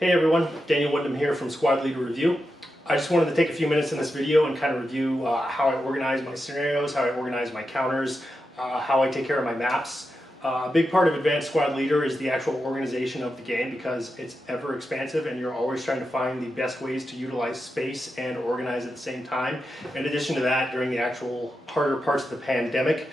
Hey everyone, Daniel Windham here from Squad Leader Review. I just wanted to take a few minutes in this video and kind of review uh, how I organize my scenarios, how I organize my counters, uh, how I take care of my maps. Uh, a big part of Advanced Squad Leader is the actual organization of the game because it's ever expansive and you're always trying to find the best ways to utilize space and organize at the same time. In addition to that, during the actual harder parts of the pandemic,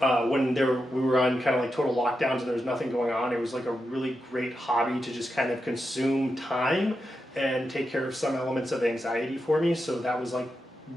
uh, when there we were on kind of like total lockdowns and there was nothing going on, it was like a really great hobby to just kind of consume time and take care of some elements of anxiety for me. So that was like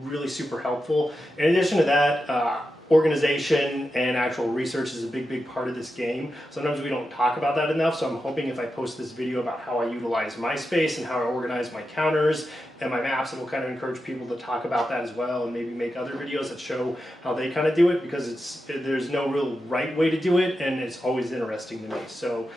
really super helpful. In addition to that, uh, organization and actual research is a big, big part of this game. Sometimes we don't talk about that enough, so I'm hoping if I post this video about how I utilize my space and how I organize my counters and my maps, it will kind of encourage people to talk about that as well and maybe make other videos that show how they kind of do it because it's there's no real right way to do it and it's always interesting to me. So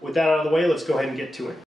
with that out of the way, let's go ahead and get to it.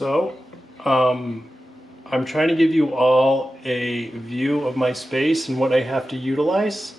So, um, I'm trying to give you all a view of my space and what I have to utilize.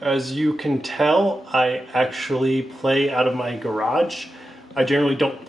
As you can tell, I actually play out of my garage. I generally don't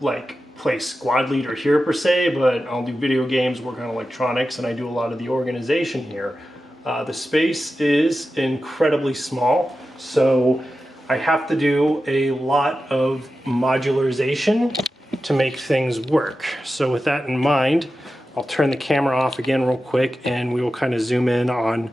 like play squad leader here per se, but I'll do video games, work on electronics, and I do a lot of the organization here. Uh, the space is incredibly small, so I have to do a lot of modularization to make things work. So with that in mind, I'll turn the camera off again real quick and we will kind of zoom in on,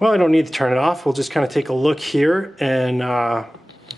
well, I don't need to turn it off. We'll just kind of take a look here and uh,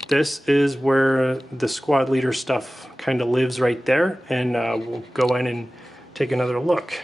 this is where the squad leader stuff kind of lives right there and uh, we'll go in and take another look.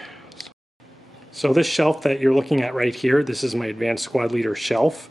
So this shelf that you're looking at right here, this is my advanced squad leader shelf.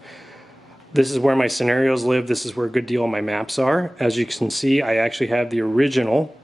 This is where my scenarios live. This is where a good deal of my maps are. As you can see, I actually have the original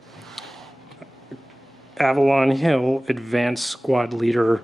Avalon Hill Advanced Squad Leader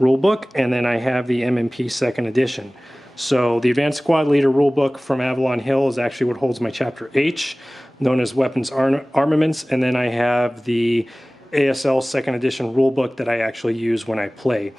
rulebook, and then I have the MMP second edition. So the Advanced Squad Leader rulebook from Avalon Hill is actually what holds my Chapter H, known as Weapons Ar Armaments, and then I have the ASL second edition rulebook that I actually use when I play.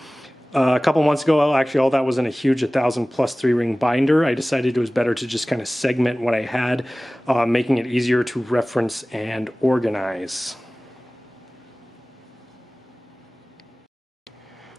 Uh, a couple months ago, actually, all that was in a huge 1000 plus three ring binder. I decided it was better to just kind of segment what I had, uh, making it easier to reference and organize.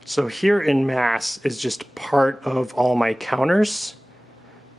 So here in mass is just part of all my counters.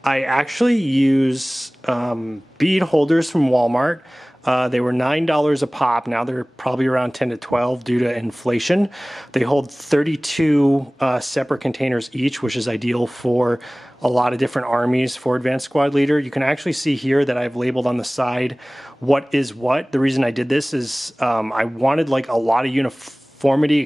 I actually use um, bead holders from Walmart. Uh, they were $9 a pop. Now they're probably around 10 to 12 due to inflation. They hold 32 uh, separate containers each, which is ideal for a lot of different armies for Advanced Squad Leader. You can actually see here that I've labeled on the side what is what. The reason I did this is um, I wanted like a lot of uniformity,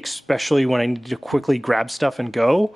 especially when I need to quickly grab stuff and go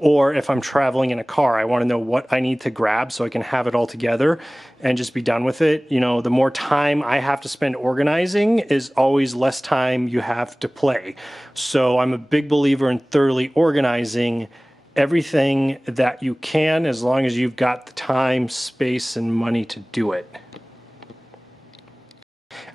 or if I'm traveling in a car, I want to know what I need to grab so I can have it all together and just be done with it. You know, the more time I have to spend organizing is always less time you have to play. So I'm a big believer in thoroughly organizing everything that you can as long as you've got the time, space, and money to do it.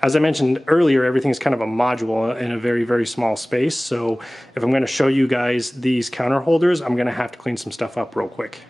As I mentioned earlier, everything is kind of a module in a very, very small space. So if I'm going to show you guys these counter holders, I'm going to have to clean some stuff up real quick.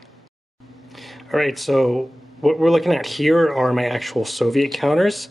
All right, so what we're looking at here are my actual Soviet counters.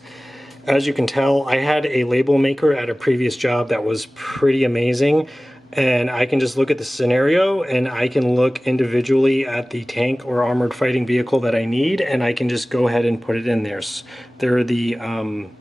As you can tell, I had a label maker at a previous job that was pretty amazing and I can just look at the scenario and I can look individually at the tank or armored fighting vehicle that I need and I can just go ahead and put it in there. So, There are the um,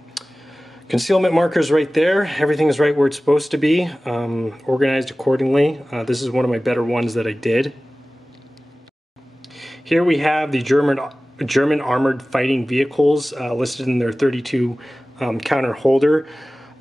Concealment markers right there. Everything is right where it's supposed to be, um, organized accordingly. Uh, this is one of my better ones that I did. Here we have the German German armored fighting vehicles uh, listed in their 32 um, counter holder.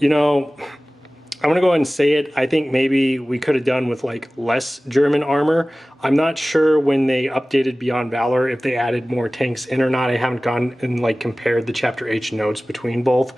You know, I'm gonna go ahead and say it. I think maybe we could have done with like less German armor. I'm not sure when they updated Beyond Valor if they added more tanks in or not. I haven't gone and like compared the Chapter H notes between both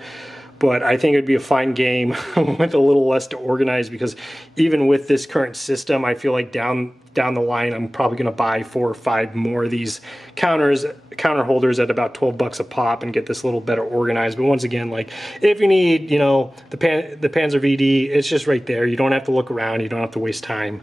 but I think it'd be a fine game with a little less to organize because even with this current system, I feel like down down the line, I'm probably going to buy four or five more of these counters, counter holders at about 12 bucks a pop and get this a little better organized. But once again, like if you need, you know, the Pan, the Panzer VD, it's just right there. You don't have to look around. You don't have to waste time.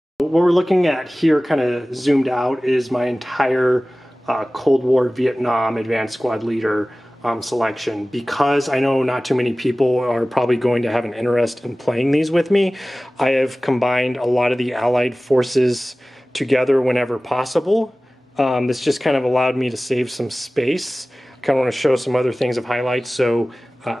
what we're looking at here kind of zoomed out is my entire uh, Cold War Vietnam Advanced Squad Leader um, selection. Because I know not too many people are probably going to have an interest in playing these with me, I have combined a lot of the Allied forces together whenever possible. Um, this just kind of allowed me to save some space. Kind of want to show some other things of highlights. So uh,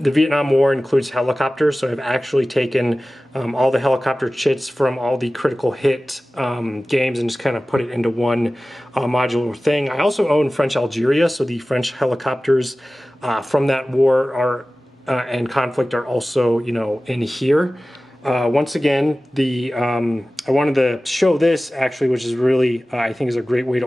the Vietnam War includes helicopters, so I've actually taken um, all the helicopter chits from all the critical hit um, games and just kind of put it into one uh, modular thing. I also own French Algeria, so the French helicopters uh, from that war are uh, and conflict are also, you know, in here. Uh, once again, the um, I wanted to show this actually, which is really uh, I think is a great way to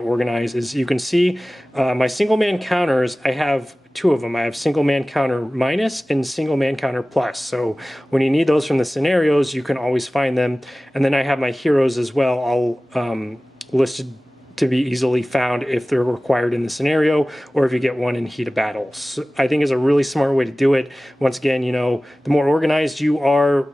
organize. Is you can see uh, my single man counters. I have two of them. I have single man counter minus and single man counter plus. So when you need those from the scenarios, you can always find them. And then I have my heroes as well, all um, listed to be easily found if they're required in the scenario or if you get one in heat of battle. So I think is a really smart way to do it. Once again, you know, the more organized you are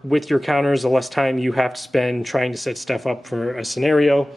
with your counters, the less time you have to spend trying to set stuff up for a scenario.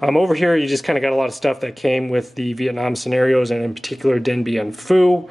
Um, over here, you just kind of got a lot of stuff that came with the Vietnam scenarios and in particular Dien Bien Phu.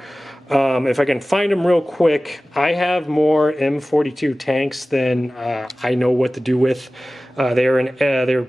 Um, if I can find them real quick, I have more M42 tanks than uh, I know what to do with. Uh, they are in, uh, they're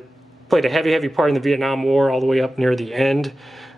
played a heavy, heavy part in the Vietnam War all the way up near the end.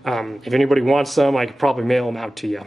Um, if anybody wants some, I could probably mail them out to you.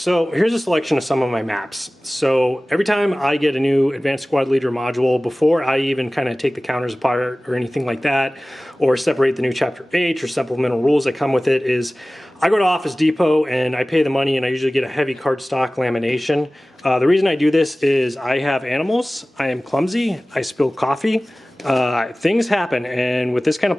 So here's a selection of some of my maps. So every time I get a new Advanced Squad Leader module, before I even kind of take the counters apart or anything like that, or separate the new Chapter H or supplemental rules that come with it, is I go to Office Depot and I pay the money and I usually get a heavy cardstock lamination. Uh, the reason I do this is I have animals, I am clumsy, I spill coffee, uh, things happen and with this kind of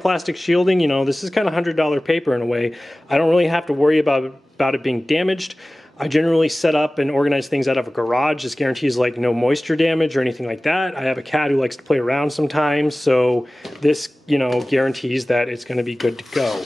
plastic shielding you know this is kind of $100 paper in a way i don't really have to worry about about it being damaged I generally set up and organize things out of a garage. This guarantees like no moisture damage or anything like that. I have a cat who likes to play around sometimes, so this, you know, guarantees that it's going to be good to go.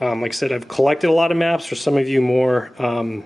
Um, like I said, I've collected a lot of maps for some of you more um,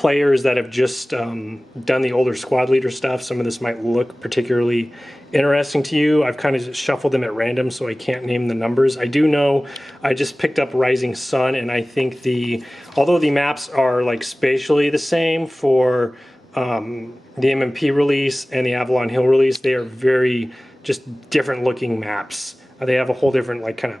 players that have just um, done the older squad leader stuff. Some of this might look particularly interesting to you. I've kind of shuffled them at random, so I can't name the numbers. I do know I just picked up Rising Sun, and I think the although the maps are like spatially the same for um, the MMP release and the Avalon Hill release, they are very just different looking maps. Uh, they have a whole different like kind of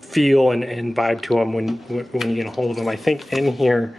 feel and, and vibe to them when when you get a hold of them. I think in here.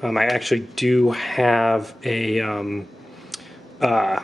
Um, I actually do have a um, uh,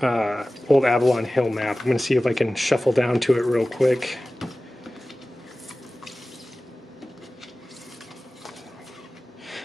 uh, old Avalon Hill map. I'm going to see if I can shuffle down to it real quick.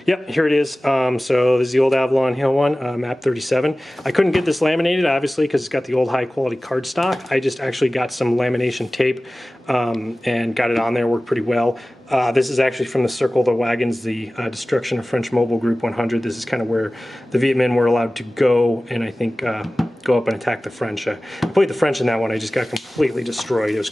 Yep, here it is. Um, so this is the old Avalon Hill one, uh, map 37. I couldn't get this laminated, obviously, because it's got the old high quality cardstock. I just actually got some lamination tape um, and got it on there, worked pretty well. Uh, this is actually from the Circle of the Wagons, the uh, destruction of French Mobile Group 100. This is kind of where the Viet Minh were allowed to go and I think uh, go up and attack the French. I played the French in that one. I just got completely destroyed. It was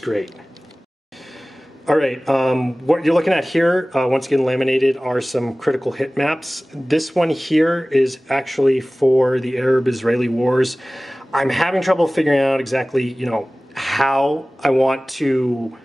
great. All right, um, what you're looking at here, uh, once again laminated, are some critical hit maps. This one here is actually for the Arab-Israeli wars. I'm having trouble figuring out exactly, you know, how I want to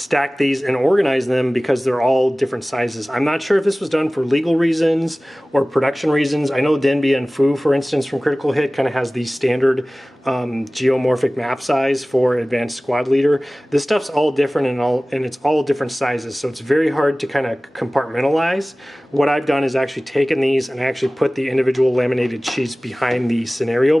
stack these and organize them because they're all different sizes. I'm not sure if this was done for legal reasons or production reasons. I know Dien Bien Phu, for instance, from Critical Hit kind of has the standard um, geomorphic map size for Advanced Squad Leader. This stuff's all different and all and it's all different sizes, so it's very hard to kind of compartmentalize. What I've done is actually taken these and I actually put the individual laminated sheets behind the scenario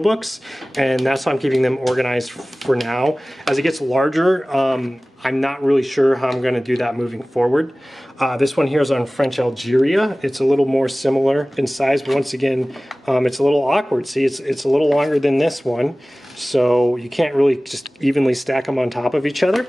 books, and that's how I'm keeping them organized for now. As it gets larger, um, I'm not really sure how I'm going to do that moving forward. Uh, this one here is on French Algeria. It's a little more similar in size, but once again, um, it's a little awkward. See, it's, it's a little longer than this one, so you can't really just evenly stack them on top of each other.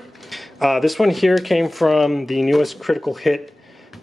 Uh, this one here came from the newest Critical Hit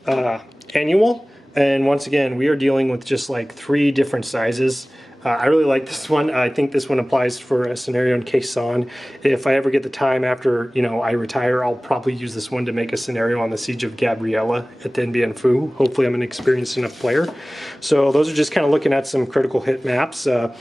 uh, annual, and once again, we are dealing with just like three different sizes. Uh, I really like this one. I think this one applies for a scenario in Sanh. If I ever get the time after you know I retire, I'll probably use this one to make a scenario on the siege of Gabriella at Dien Bien Phu. Hopefully, I'm an experienced enough player. So those are just kind of looking at some critical hit maps. Uh,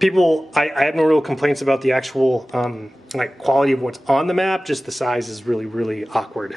people, I, I have no real complaints about the actual um, like quality of what's on the map. Just the size is really, really awkward.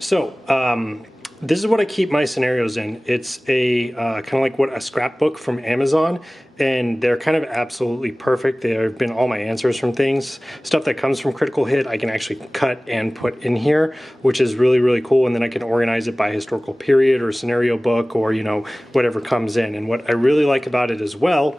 So um, this is what I keep my scenarios in. It's a uh, kind of like what a scrapbook from Amazon, and they're kind of absolutely perfect. They've been all my answers from things, stuff that comes from Critical Hit. I can actually cut and put in here, which is really really cool. And then I can organize it by historical period or scenario book or you know whatever comes in. And what I really like about it as well,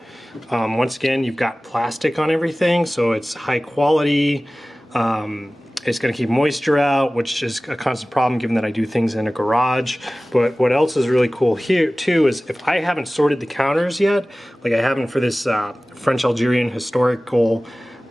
um, once again, you've got plastic on everything, so it's high quality. Um, it's going to keep moisture out, which is a constant problem given that I do things in a garage. But what else is really cool here too is if I haven't sorted the counters yet, like I haven't for this uh, French Algerian historical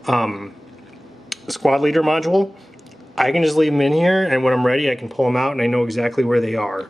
um, squad leader module, I can just leave them in here and when I'm ready I can pull them out and I know exactly where they are.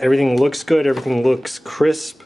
Everything looks good, everything looks crisp.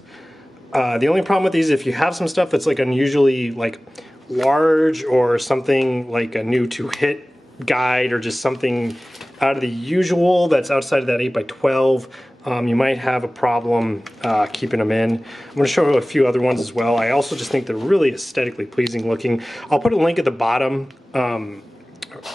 Uh, the only problem with these, if you have some stuff that's like unusually like large or something like a new to hit guide or just something out of the usual that's outside of that 8 by 12 um, you might have a problem uh, keeping them in. I'm going to show you a few other ones as well. I also just think they're really aesthetically pleasing looking. I'll put a link at the bottom um,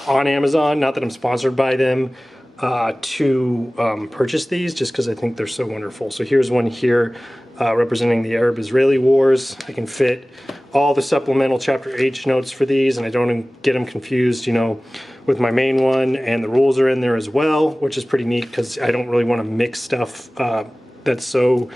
on Amazon, not that I'm sponsored by them, uh, to um, purchase these just because I think they're so wonderful. So here's one here uh, representing the Arab-Israeli wars. I can fit all the supplemental chapter H notes for these and I don't get them confused, you know, with my main one and the rules are in there as well, which is pretty neat because I don't really want to mix stuff uh, that's so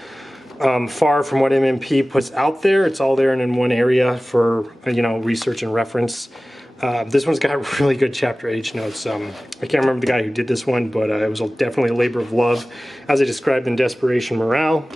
um, far from what MMP puts out there. It's all there and in one area for, you know, research and reference. Uh, this one's got really good chapter H notes. Um, I can't remember the guy who did this one, but uh, it was definitely a labor of love, as I described in Desperation Morale.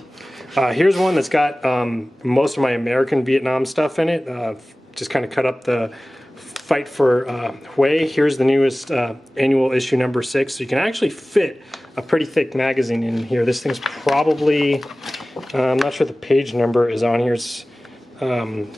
Uh, here's one that's got um, most of my American Vietnam stuff in it. Uh, just kind of cut up the fight for uh, Hue. Here's the newest uh, annual issue number six. So you can actually fit a pretty thick magazine in here. This thing's probably, uh, I'm not sure the page number is on here. It's um,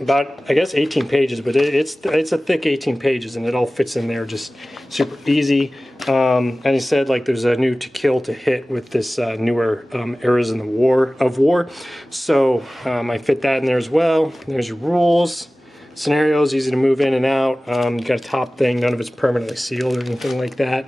about I guess 18 pages, but it, it's it's a thick 18 pages, and it all fits in there just super easy. Um, and he said like there's a new to kill to hit with this uh, newer um, eras in the war of war, so um, I fit that in there as well. There's your rules. Scenarios easy to move in and out. Um, you got a top thing, none of it's permanently sealed or anything like that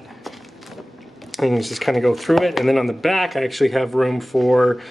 and just kind of go through it. And then on the back, I actually have room for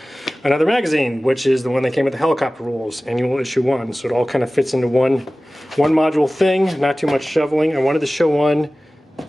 another magazine, which is the one that came with the helicopter rules, annual issue one. So it all kind of fits into one, one module thing, not too much shoveling. I wanted to show one.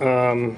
Um,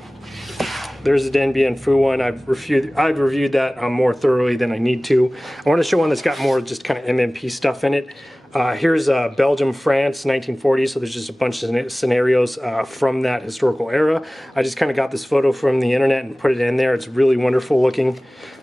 there's the Dien Bien Phu one. I've reviewed, I've reviewed that um, more thoroughly than I need to. I want to show one that's got more just kind of MMP stuff in it. Uh, here's uh, Belgium, France, 1940. So there's just a bunch of scenarios uh, from that historical era. I just kind of got this photo from the internet and put it in there. It's really wonderful looking.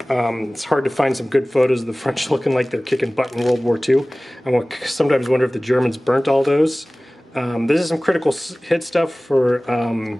Um, it's hard to find some good photos of the French looking like they're kicking butt in World War II. I sometimes wonder if the Germans burnt all those. Um, this is some critical hit stuff for um,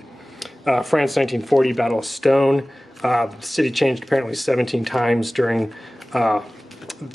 uh, France 1940 Battle of Stonne. Uh, city changed apparently 17 times during uh,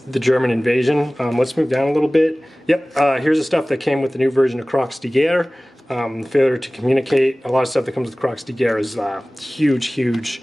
the German invasion. Um, let's move down a little bit. Yep, uh, here's the stuff that came with the new version of Croix de Guerre. Um, failure to communicate. A lot of stuff that comes with Croix de Guerre is uh, huge, huge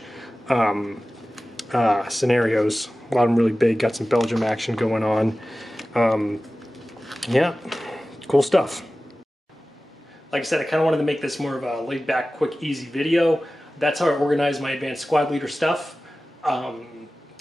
um, uh, scenarios. A lot of them really big. Got some Belgium action going on. Um, yeah, cool stuff. Like I said, I kind of wanted to make this more of a laid back, quick, easy video. That's how I organize my advanced squad leader stuff. Um,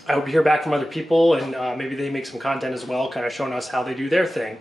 I hope to hear back from other people and uh, maybe they make some content as well, kind of showing us how they do their thing.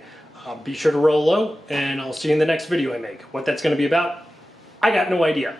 Uh, be sure to roll low and I'll see you in the next video I make. What that's going to be about, I got no idea.